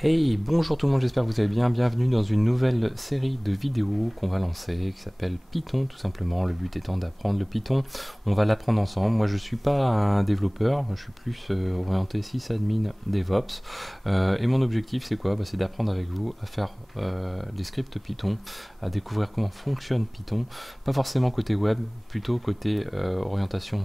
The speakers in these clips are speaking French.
Hey, bonjour tout le monde, j'espère que vous allez bien. Bienvenue dans une nouvelle série de vidéos qu'on va lancer qui s'appelle Python tout simplement. Le but étant d'apprendre le Python. On va l'apprendre ensemble. Moi je suis pas un développeur, je suis plus euh, orienté sysadmin DevOps. Euh, et mon objectif c'est quoi? Bah, C'est d'apprendre avec vous à faire euh, des scripts Python, à découvrir comment fonctionne Python. Pas forcément côté web, plutôt côté orientation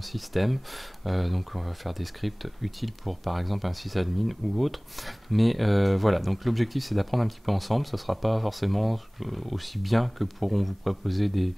système. donc on va faire des scripts utiles pour par exemple un sysadmin ou autre. Mais voilà, donc l'objectif c'est d'apprendre un petit peu ensemble, ça sera pas forcément euh, aussi bien que pourront vous proposer des,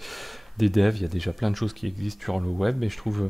des devs, il y a déjà plein de choses qui existent sur le web, mais je trouve euh,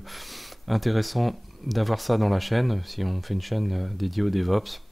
intéressant d'avoir ça dans la chaîne, si on fait une chaîne euh, dédiée au DevOps,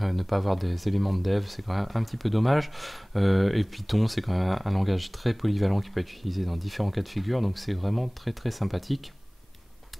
ne pas avoir des éléments de dev, c'est quand même un petit peu dommage. et Python, c'est quand même un, langage très polyvalent qui peut être utilisé dans différents cas de figure, donc c'est vraiment très très sympathique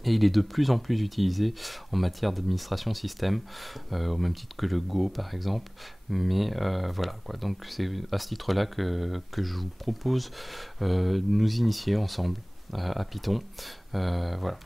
et il est de plus en plus utilisé en matière d'administration système, euh, au même titre que le Go par exemple. Mais euh, voilà, quoi. donc c'est à ce titre-là que, je vous propose euh, de nous initier ensemble à Python. voilà.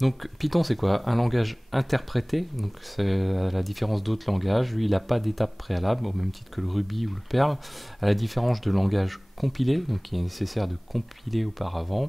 Donc Python c'est quoi? Un langage interprété, donc c'est la différence d'autres langages. Lui il n'a pas d'étape préalable, au même titre que le Ruby ou le Perl, à la différence de langage compilé, donc il est nécessaire de compiler auparavant,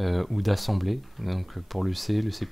euh, ou d'assembler, donc pour le C, le C++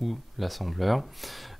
ou l'assembleur.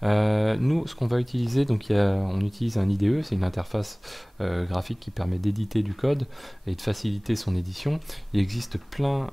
Euh, nous, ce qu'on va utiliser, on utilise un IDE, c'est une interface euh, graphique qui permet d'éditer du code et de faciliter son édition. Il existe plein,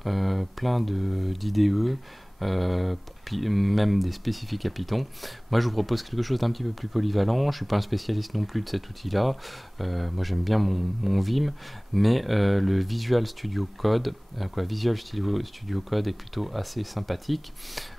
plein d'IDE euh, même des spécifiques à Python. Moi je vous propose quelque chose d'un petit peu plus polyvalent, je ne suis pas un spécialiste non plus de cet outil-là, euh, moi j'aime bien mon, Vim, mais euh, le Visual Studio Code, quoi, Visual Studio, Studio, Code est plutôt assez sympathique.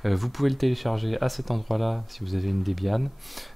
vous pouvez le télécharger à cet endroit-là si vous avez une Debian,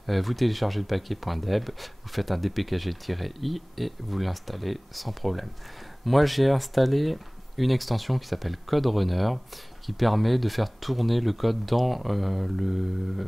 vous téléchargez le paquet .deb, vous faites un dpkg-i et vous l'installez sans problème. Moi j'ai installé une extension qui s'appelle Code Runner qui permet de faire tourner le code dans euh, le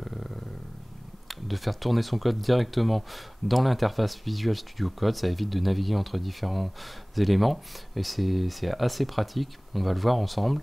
de faire tourner son code directement dans l'interface Visual Studio Code, ça évite de naviguer entre différents éléments et c'est assez pratique, on va le voir ensemble.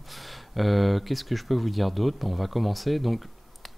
Euh, qu'est-ce que je peux vous dire d'autre? On va commencer, donc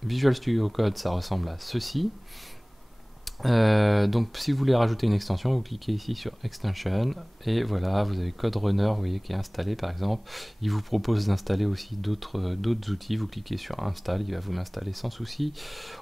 Visual Studio Code ça ressemble à ceci, euh, donc si vous voulez rajouter une extension, vous cliquez ici sur Extension et voilà, vous avez Code Runner, vous voyez, qui est installé par exemple. Il vous propose d'installer aussi d'autres euh, outils. Vous cliquez sur Install, il va vous l'installer sans souci.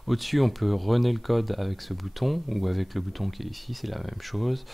Au-dessus, on peut runner le code avec ce bouton ou avec le bouton qui est ici, c'est la même chose.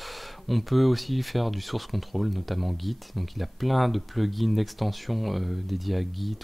On peut aussi faire du source control, notamment Git. Donc il a plein de plugins d'extensions euh, dédiés à Git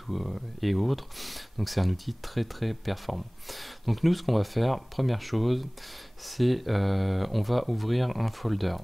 et autres. Donc c'est un outil très très performant. Donc nous, ce qu'on va faire, première chose, c'est euh, on va ouvrir un folder.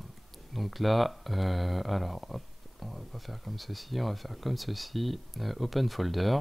Donc là, euh, alors, on va pas faire comme ceci, on va faire comme ceci, euh, open folder,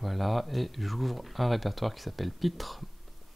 voilà, et j'ouvre un répertoire qui s'appelle pitre.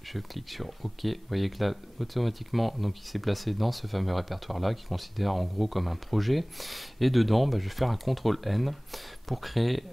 Je clique sur OK. Vous voyez que là, automatiquement, donc il s'est placé dans ce fameux répertoire-là, qui considère en gros comme un projet. Et dedans, bah, je vais faire un CTRL N pour créer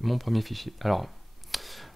mon premier fichier. Alors,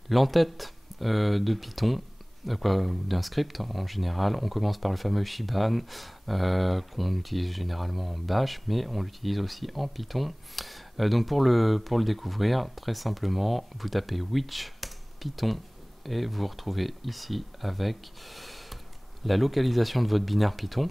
l'entête de Python, d'un script en général. On commence par le fameux Shiban euh, qu'on utilise généralement en Bash, mais on l'utilise aussi en Python. Euh, donc pour le, pour le découvrir, très simplement, vous tapez which Python et vous vous retrouvez ici avec la localisation de votre binaire Python.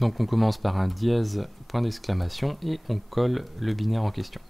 Donc on commence par un dièse point d'exclamation et on colle le binaire en question.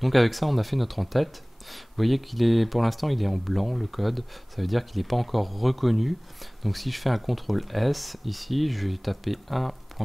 Donc avec ça, on a fait notre en-tête. Vous voyez qu'il est, pour l'instant, il est en blanc, le code. Ça veut dire qu'il n'est pas encore reconnu. Donc si je fais un CTRL S, ici, je vais taper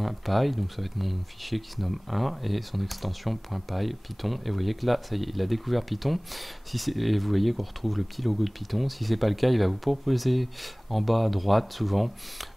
1.py, donc ça va être mon fichier qui se nomme 1, et son extension .py, Python. Et vous voyez que là, ça y est, il a découvert Python. Si et vous voyez qu'on retrouve le petit logo de Python. Si ce n'est pas le cas, il va vous proposer en bas à droite, souvent,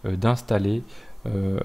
euh, d'installer euh,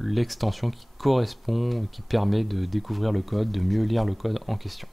l'extension qui correspond, qui permet de découvrir le code, de mieux lire le code en question.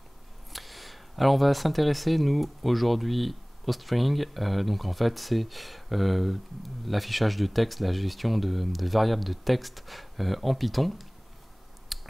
Alors on va s'intéresser nous aujourd'hui au string, euh, donc en fait c'est euh, l'affichage de texte, la gestion de, variables de texte euh, en Python.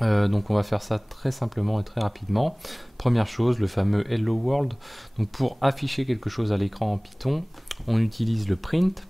donc on va faire ça très simplement et très rapidement. Première chose, le fameux Hello World. Donc pour afficher quelque chose à l'écran en Python, on utilise le print.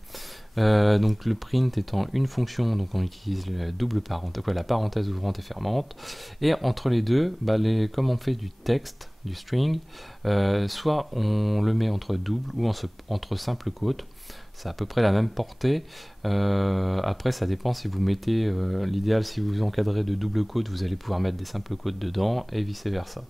Euh, donc le print étant une fonction, donc on utilise le double parenthèse, la parenthèse ouvrante et fermante. Et entre les deux, bah, comme on fait du texte, du string, euh, soit on le met entre double ou entre simple quote. C'est à peu près la même portée. Euh, après, ça dépend si vous mettez, l'idéal si vous encadrez de double quote, vous allez pouvoir mettre des simples quotes dedans et vice versa.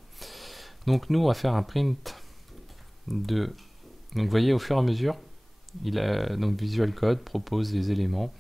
Donc nous, on va faire un print de... Donc vous voyez, au fur et à mesure, il a, donc Visual Code propose des éléments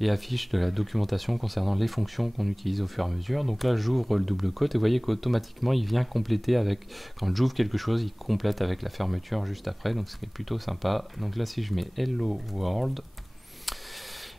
et affiche de la documentation concernant les fonctions qu'on utilise au fur et à mesure. Donc là, j'ouvre le double quote et vous voyez qu'automatiquement, il vient compléter avec, quand j'ouvre quelque chose, il complète avec la fermeture juste après, donc c'est plutôt sympa. Donc là, si je mets Hello World,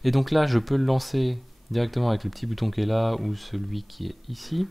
et donc là, je peux le lancer directement avec le petit bouton qui est là ou celui qui est ici.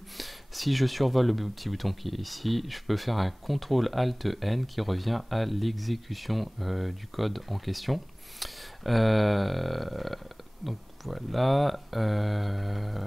Si je survole le petit bouton qui est ici, je peux faire un CTRL ALT N qui revient à l'exécution euh, du code en question. Euh, donc voilà. Euh,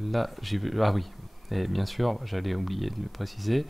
là, j'ai ah oui, et bien sûr, j'allais oublier de le préciser.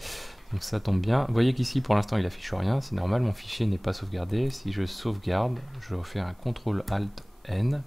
Donc ça tombe bien. Vous voyez qu'ici, pour l'instant, il affiche rien. C'est normal, mon fichier n'est pas sauvegardé. Si je sauvegarde, je refais un CTRL ALT N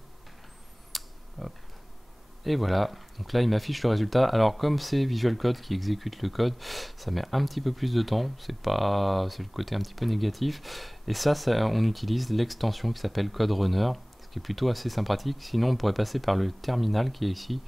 et voilà, donc là il m'affiche le résultat. Alors comme c'est Visual Code qui exécute le code, ça met un petit peu plus de temps, c'est pas c'est le côté un petit peu négatif. Et ça, on utilise l'extension qui s'appelle Code Runner, ce qui est plutôt assez sympathique. Sinon on pourrait passer par le terminal qui est ici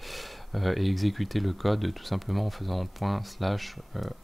euh, et exécuter le code tout simplement en faisant point slash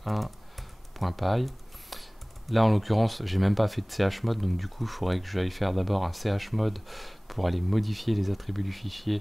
1.py. Euh, là en l'occurrence j'ai même pas fait de chmod donc du coup il faudrait que j'aille faire d'abord un chmod pour aller modifier les attributs du fichier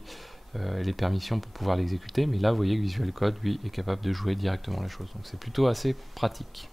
euh, les permissions pour pouvoir l'exécuter, mais là vous voyez que Visual Code lui est capable de jouer directement les choses, donc c'est plutôt assez pratique.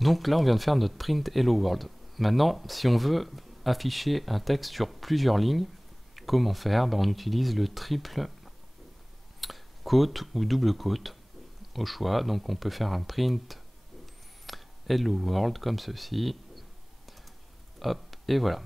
Donc là on vient de faire notre print Hello World. Maintenant, si on veut afficher un texte sur plusieurs lignes, comment faire? Ben, On utilise le triple quote ou double quote au choix. Donc on peut faire un print Hello World comme ceci. Hop, et voilà.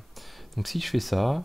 Donc si je fais ça,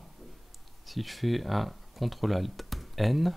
si je fais un CTRL ALT N.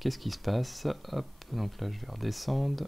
Qu'est-ce qui se passe? Hop, donc là je vais redescendre.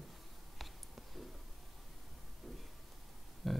Euh,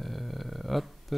hop.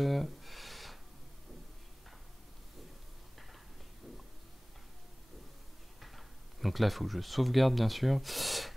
Donc là, il faut que je sauvegarde, bien sûr.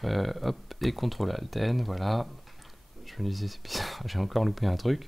Euh, hop, et CTRL ALT N, voilà je me disais c'est bizarre, j'ai encore loupé un truc.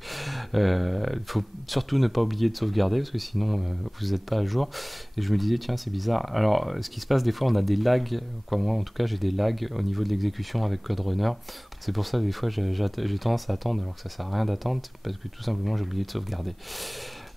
Il euh, faut surtout ne pas oublier de sauvegarder parce que sinon euh, vous n'êtes pas à jour. Et je me disais tiens c'est bizarre. Alors ce qui se passe des fois on a des lags, moi en tout cas j'ai des lags au niveau de l'exécution avec Code Runner. C'est pour ça des fois j'ai tendance à attendre alors que ça sert à rien d'attendre parce que tout simplement j'ai oublié de sauvegarder.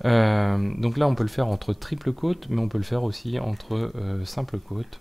Euh, donc là on peut le faire entre triple côte mais on peut le faire aussi entre simple côte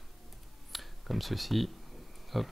comme ceci. Hop.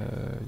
Euh.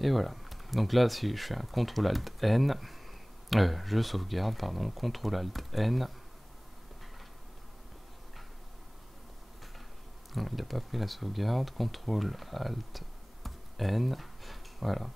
Et voilà. Donc là, si je fais un CTRL ALT N, euh, je sauvegarde, pardon, CTRL ALT N. il n'a pas pris la sauvegarde. CTRL ALT N. Voilà.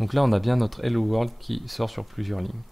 Donc là, on a bien notre Hello World qui sort sur plusieurs lignes.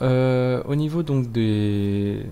Euh, au niveau donc des,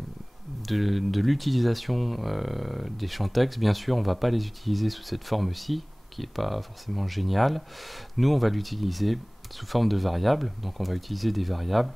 de, l'utilisation euh, des champs texte, bien sûr, on ne va pas les utiliser sous cette forme-ci, qui n'est pas forcément géniale. Nous, on va l'utiliser sous forme de variable. Donc, on va utiliser des variables.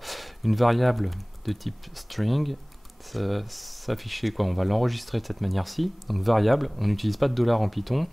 Une variable de type string, s'afficher quoi? On va l'enregistrer de cette manière-ci. Donc, variable, on n'utilise pas de dollar en Python.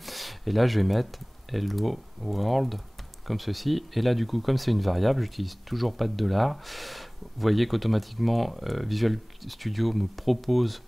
Et là, je vais mettre hello world comme ceci. Et là, du coup, comme c'est une variable, j'utilise toujours pas de dollar vous voyez qu'automatiquement euh, Visual Studio me propose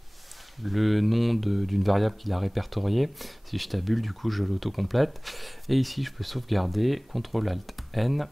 le nom d'une variable qu'il a répertoriée. Si je tabule, du coup, je l'auto-complète. Et ici, je peux sauvegarder, CTRL ALT N,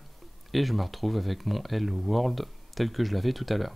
et je me retrouve avec mon Hello World tel que je l'avais tout à l'heure.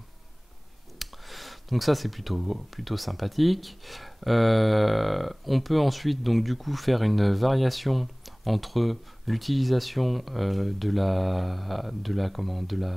Donc ça, c'est plutôt, plutôt sympathique. Euh, on peut ensuite, donc du coup, faire une variation entre l'utilisation euh, de, la, de, la, de, la,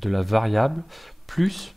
de la variable plus,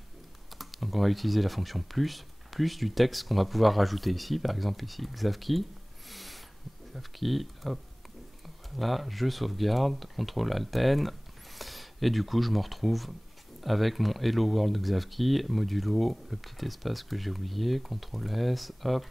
donc on va utiliser la fonction plus, plus du texte qu'on va pouvoir rajouter ici, par exemple ici xavkey, xavkey, hop, voilà, je sauvegarde, CTRL ALT N, et du coup je me retrouve avec mon Hello World xavkey, modulo le petit espace que j'ai oublié, CTRL S, hop,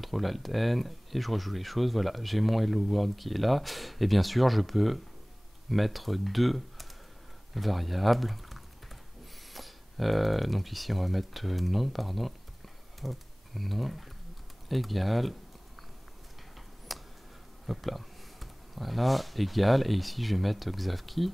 CTRL ALT N et je rejoue les choses. Voilà, j'ai mon Hello World qui est là. Et bien sûr, je peux mettre deux variables. Euh, donc ici on va mettre non, pardon. non égal. Hop là. Voilà, égal. Et ici je vais mettre xavkey.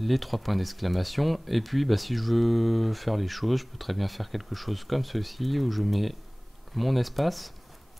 Les trois points d'exclamation. Et puis, bah, si je veux faire les choses, je peux très bien faire quelque chose comme ceci, où je mets mon espace,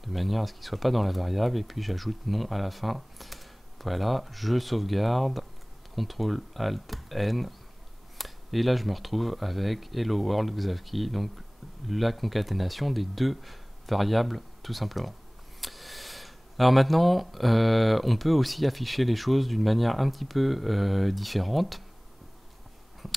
de manière à ce qu'il ne soit pas dans la variable, et puis j'ajoute non à la fin. Voilà, je sauvegarde, CTRL ALT N, et là je me retrouve avec Hello World Xavkey, donc la concaténation des deux variables tout simplement. Alors maintenant, euh, on peut aussi afficher les choses d'une manière un petit peu euh, différente.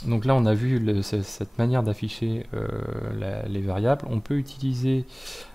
Donc là, on a vu cette manière d'afficher euh, les variables. On peut utiliser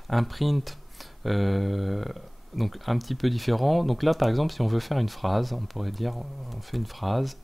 un print euh, donc un petit peu différent. Donc là, par exemple, si on veut faire une phrase, on pourrait dire, on fait une phrase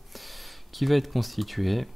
qui va être constituée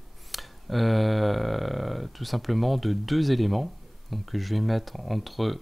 euh, tout simplement de deux éléments. Donc je vais mettre entre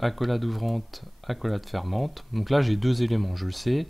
accolade ouvrante, accolade fermante. Donc là, j'ai deux éléments, je le sais.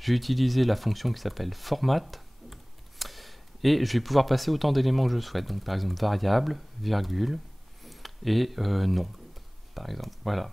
Je vais utiliser la fonction qui s'appelle format et je vais pouvoir passer autant d'éléments que je souhaite. Donc par exemple variable, virgule et euh, nom, par exemple. Voilà.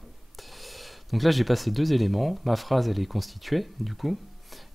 Donc là j'ai passé deux éléments. Ma phrase elle est constituée du coup.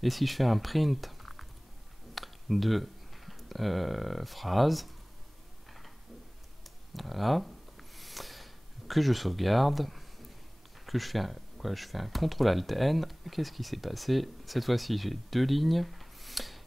Et si je fais un print de euh, phrase, voilà, que je sauvegarde, que je fais un, quoi, je fais un CTRL ALT N, qu'est-ce qui s'est passé? Cette fois-ci j'ai deux lignes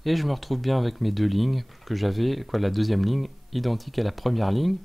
et je me retrouve bien avec mes deux lignes que j'avais, quoi, la deuxième ligne identique à la première ligne,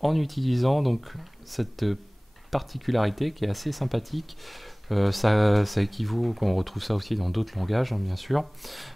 en utilisant donc cette particularité qui est assez sympathique. Euh, ça, ça, équivaut, qu'on retrouve ça aussi dans d'autres langages, hein, bien sûr,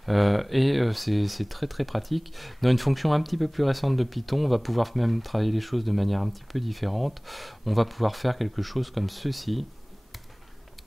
euh, et euh, c'est très très pratique. Dans une fonction un petit peu plus récente de Python, on va pouvoir même travailler les choses de manière un petit peu différente. On va pouvoir faire quelque chose comme ceci,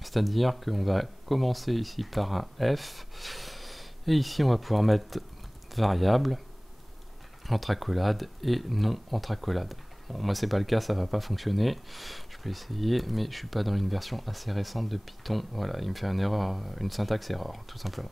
c'est-à-dire qu'on va commencer ici par un f, et ici, on va pouvoir mettre variable, entre accolades et non entre accolades. Bon, moi, c'est pas le cas, ça va pas fonctionner. Je peux essayer, mais je suis pas dans une version assez récente de Python. Voilà, il me fait une erreur, une syntaxe erreur, tout simplement.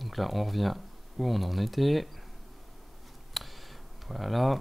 Donc là, on revient où on en était. Voilà.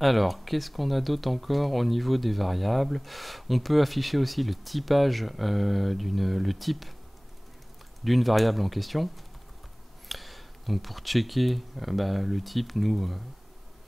Alors, qu'est-ce qu'on a d'autre encore au niveau des variables? On peut afficher aussi le typage euh, le type d'une variable en question. Donc pour checker euh, bah, le type, nous, euh,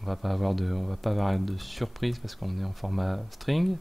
on va pas avoir de, on va pas avoir de surprise parce qu'on est en format string.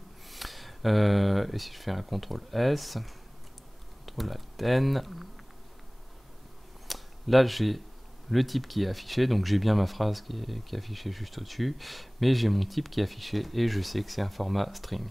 Euh, et si je fais un CTRL S, CTRL Alt N, là j'ai le type qui est affiché, donc j'ai bien ma phrase qui est, qui est affichée juste au-dessus, mais j'ai mon type qui est affiché et je sais que c'est un format string.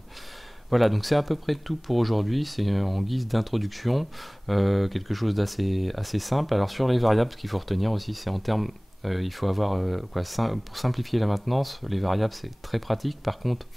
Voilà, donc c'est à peu près tout pour aujourd'hui. C'est euh, en guise d'introduction, euh, quelque chose d'assez assez simple. Alors sur les variables, ce qu'il faut retenir aussi, c'est en termes, euh, il faut avoir quoi, pour simplifier la maintenance, les variables c'est très pratique. Par contre,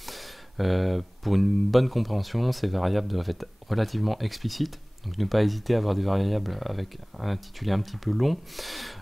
pour une bonne compréhension, ces variables doivent être relativement explicites. Donc ne pas hésiter à avoir des variables avec un intitulé un petit peu long.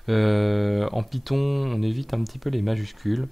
en Python, on évite un petit peu les majuscules.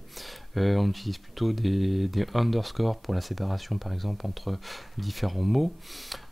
Euh, on utilise plutôt des, underscores pour la séparation par exemple entre différents mots.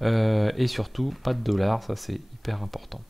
Euh, et surtout pas de dollars, ça c'est hyper important.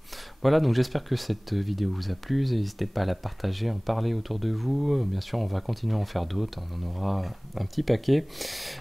Voilà, donc j'espère que cette vidéo vous a plu. N'hésitez pas à la partager, en parler autour de vous. Bien sûr, on va continuer à en faire d'autres. On en aura un petit paquet.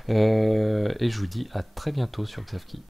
Euh, et je vous dis à très bientôt sur Xavki.